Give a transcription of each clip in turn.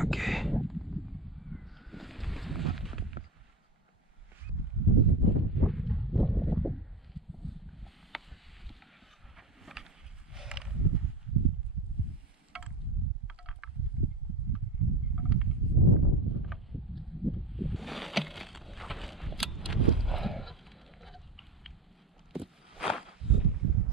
Okay.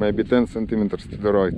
Maybe 10 centimeters to the right.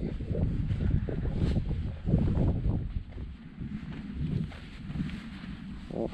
Oh.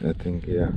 Setting here.